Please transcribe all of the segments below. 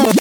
Embassy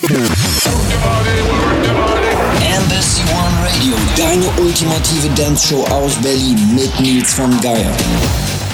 One Radio, deine ultimative Dance-Show aus Berlin mit Nils von Geier.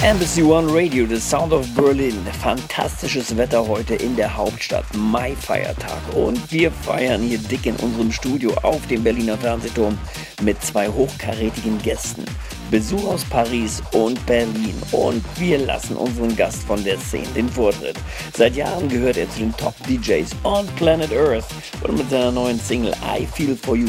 Embassy One Radio, The Sound of Berlin. Fantastisches Wetter heute in der Hauptstadt. Mai-Feiertag. Und wir feiern hier dick in unserem Studio auf dem Berliner Fernsehturm mit zwei hochkarätigen Gästen. Besuch aus Paris und Berlin. Und wir lassen unseren Gast von der Szene den Vortritt. Seit Jahren gehört er zu den Top-DJs on Planet Earth und mit seiner neuen Single I Feel For You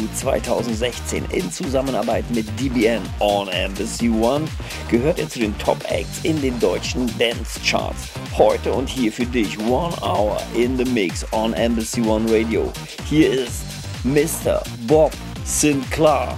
2016 in Zusammenarbeit mit DBN on Embassy One gehört er zu den Top-Acts in den deutschen Dance-Charts. Heute und hier für dich One Hour in the Mix on Embassy One Radio. Hier ist Mr. Bob Sinclair.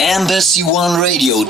Embassy One Radio.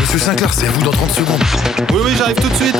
Monsieur Sinclair, c'est à vous dans 30 secondes. Oui, oui, j'arrive tout de suite.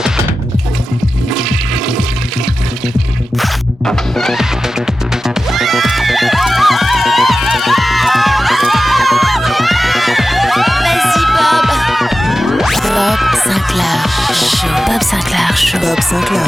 Bob Sinclair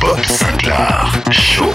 Bob Sinclair Show.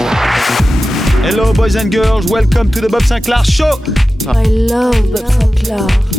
Hello, boys and girls, welcome to the Bob Sinclair Show. I love Bob Sinclair.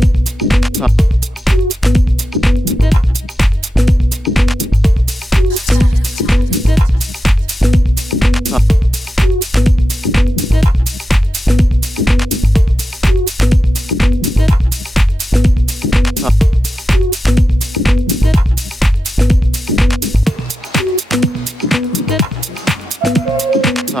Ha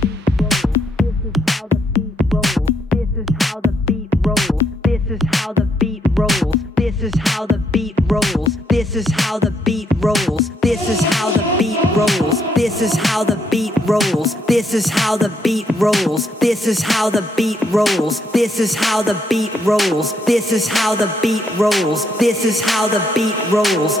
is how the beat rolls. This is how the beat rolls.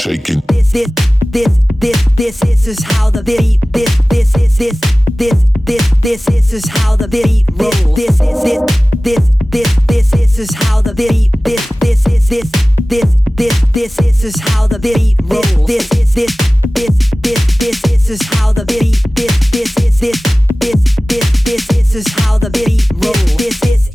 Shaking. This this this this this this is how the beat. This this is this this this this this is how the beat rolls. This is this this this this this is how the beat. This this is this this this this this is how the beat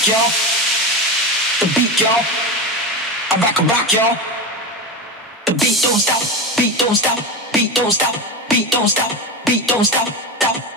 rock, yo. The beat, yo. I rock a rock, yo. The beat don't stop, beat don't stop, beat don't stop, beat don't stop, beat don't stop, stop.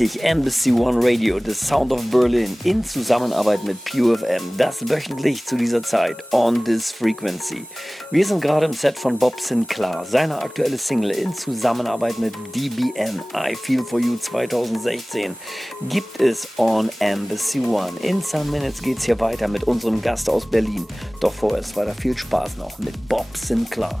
Richtig, Embassy One Radio, The Sound of Berlin, in Zusammenarbeit mit PureFM, das wöchentlich zu dieser Zeit, on this frequency. Wir sind gerade im Set von Bob Sinclair, seine aktuelle Single in Zusammenarbeit mit DBN, I Feel For You 2016, gibt es on Embassy One. In some minutes geht's hier weiter mit unserem Gast aus Berlin, doch vorerst weiter viel Spaß noch mit Bob Sinclair.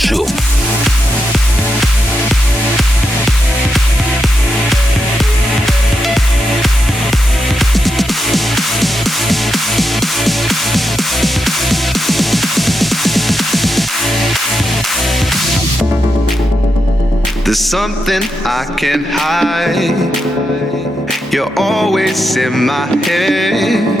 My head.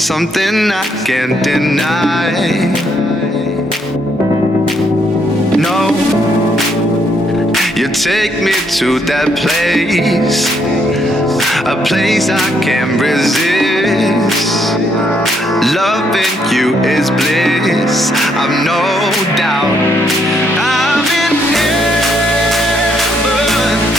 Something I can't deny. No, you take me to that place. A place I can't resist. Loving you is bliss. I've no doubt.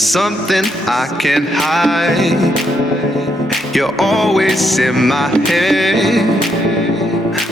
Something I can't hide. You're always in my head,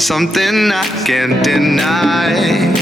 something I can't deny.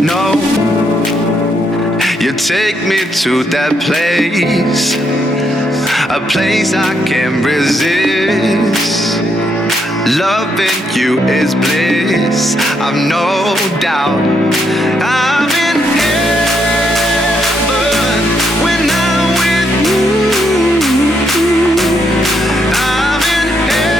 No, you take me to that place, a place I can't resist. Loving you is bliss, I've no doubt. I'm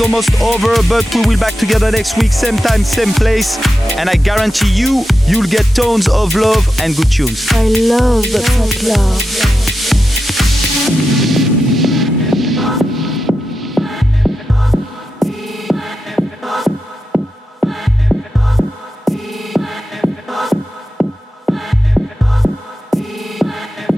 almost over, but we will back together next week, same time, same place. And I guarantee you, you'll get tons of love and good tunes. I love that love.